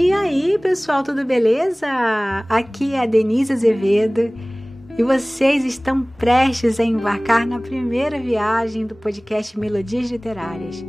E aí, pessoal, tudo beleza? Aqui é a Denise Azevedo e vocês estão prestes a embarcar na primeira viagem do podcast Melodias Literárias,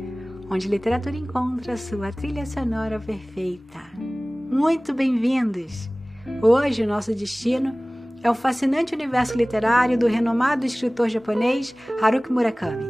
onde literatura encontra sua trilha sonora perfeita. Muito bem-vindos! Hoje, o nosso destino é o fascinante universo literário do renomado escritor japonês Haruki Murakami,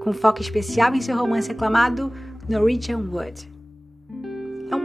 com foco especial em seu romance aclamado Norwegian Wood.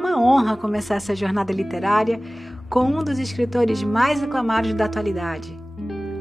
Uma honra começar essa jornada literária com um dos escritores mais aclamados da atualidade.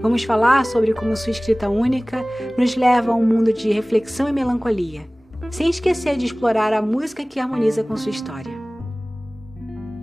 Vamos falar sobre como sua escrita única nos leva a um mundo de reflexão e melancolia, sem esquecer de explorar a música que harmoniza com sua história.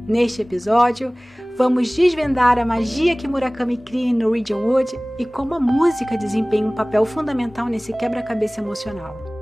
Neste episódio, vamos desvendar a magia que Murakami cria em Norwegian Wood e como a música desempenha um papel fundamental nesse quebra-cabeça emocional.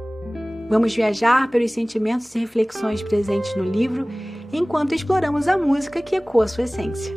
Vamos viajar pelos sentimentos e reflexões presentes no livro enquanto exploramos a música que ecoa sua essência.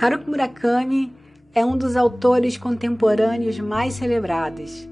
Haruki Murakami é um dos autores contemporâneos mais celebrados.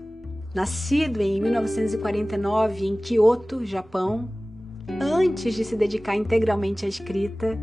Nascido em 1949 em Kyoto, Japão, antes de se dedicar integralmente à escrita,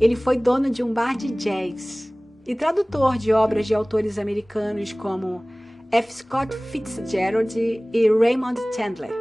ele foi dono de um bar de jazz e tradutor de obras de autores americanos como F. Scott Fitzgerald e Raymond Chandler.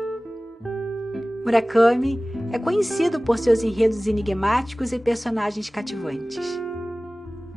Murakami é conhecido por seus enredos enigmáticos e personagens cativantes.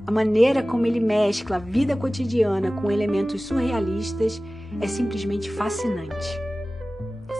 A maneira como ele mescla a vida cotidiana com elementos surrealistas é simplesmente fascinante.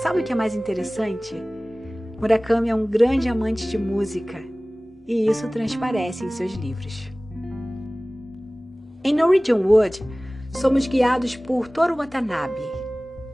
Sabe o que é mais interessante? Murakami é um grande amante de música e isso transparece em seus livros. Em Norwegian Wood, somos guiados por Toru Watanabe,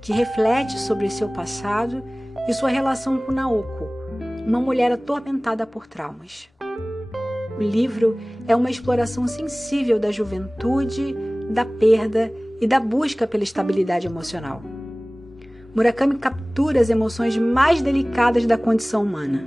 que reflete sobre seu passado e sua relação com Naoko, uma mulher atormentada por traumas. O livro é uma exploração sensível da juventude, da perda e da busca pela estabilidade emocional. Murakami captura as emoções mais delicadas da condição humana.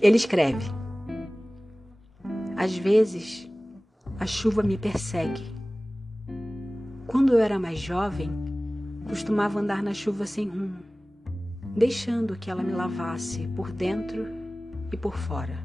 Ele escreve: Às vezes, a chuva me persegue. Quando eu era mais jovem, costumava andar na chuva sem rumo, deixando que ela me lavasse por dentro e por fora.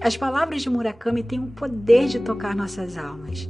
As palavras de Murakami têm o poder de tocar nossas almas.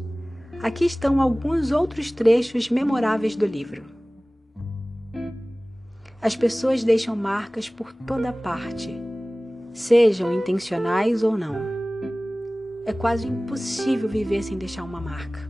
Aqui estão alguns outros trechos memoráveis do livro. As pessoas deixam marcas por toda parte, sejam intencionais ou não. É quase impossível viver sem deixar uma marca.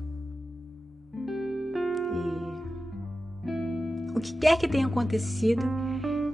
E o que quer que tenha acontecido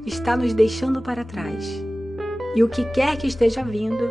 está nos deixando para trás. E o que quer que esteja vindo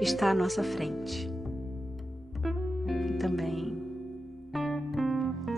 está à nossa frente. Também.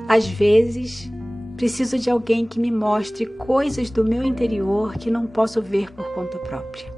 Às vezes, preciso de alguém que me mostre coisas do meu interior que não posso ver por conta própria.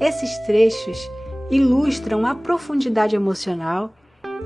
Esses trechos ilustram a profundidade emocional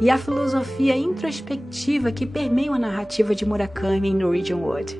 e a filosofia introspectiva que permeiam a narrativa de Murakami em Norwegian Wood.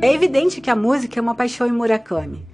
É evidente que a música é uma paixão em Murakami,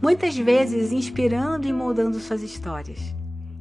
muitas vezes inspirando e moldando suas histórias.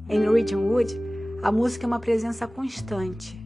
Em Norwegian Wood, a música é uma presença constante.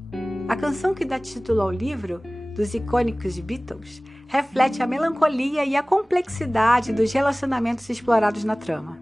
A canção que dá título ao livro, dos icônicos Beatles, reflete a melancolia e a complexidade dos relacionamentos explorados na trama.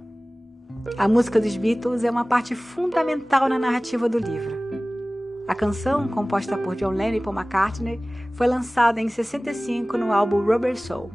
A música dos Beatles é uma parte fundamental na narrativa do livro. A canção, composta por John Lennon e Paul McCartney, foi lançada em 65 no álbum Rubber Soul.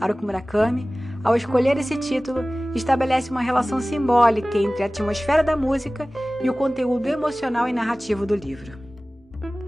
Haruki Murakami, ao escolher esse título, estabelece uma relação simbólica entre a atmosfera da música e o conteúdo emocional e narrativo do livro.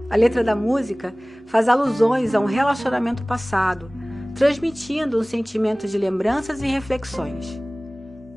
A letra da música faz alusões a um relacionamento passado, transmitindo um sentimento de lembranças e reflexões.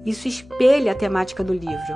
Isso espelha a temática do livro,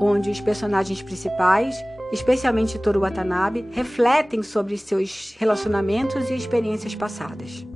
onde os personagens principais, especialmente Toru Watanabe, refletem sobre seus relacionamentos e experiências passadas.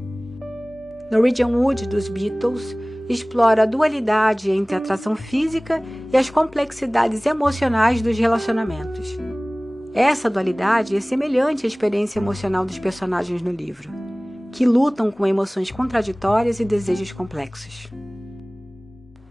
Norwegian Wood dos Beatles explora a dualidade entre a atração física e as complexidades emocionais dos relacionamentos. Essa dualidade é semelhante à experiência emocional dos personagens no livro, que lutam com emoções contraditórias e desejos complexos.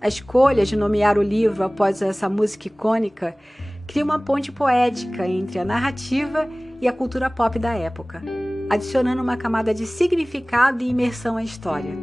A escolha de nomear o livro após essa música icônica cria uma ponte poética entre a narrativa e a cultura pop da época, adicionando uma camada de significado e imersão à história.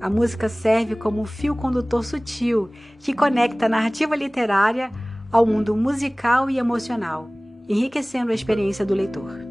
A música serve como um fio condutor sutil que conecta a narrativa literária ao mundo musical e emocional, enriquecendo a experiência do leitor.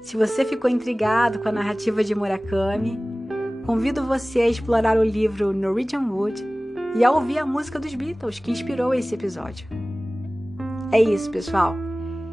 Se você ficou intrigado com a narrativa de Murakami, convido você a explorar o livro Norwegian Wood e a ouvir a música dos Beatles que inspirou esse episódio. É isso, pessoal.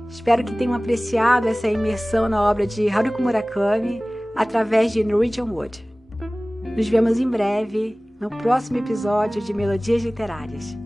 Espero que tenham apreciado essa imersão na obra de Haruki Murakami através de Norwegian Wood. Nos vemos em breve no próximo episódio de Melodias Literárias.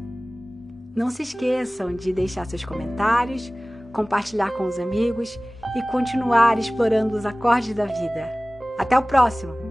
Não se esqueçam de deixar seus comentários, compartilhar com os amigos e continuar explorando os acordes da vida. Até o próximo!